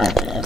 Okay.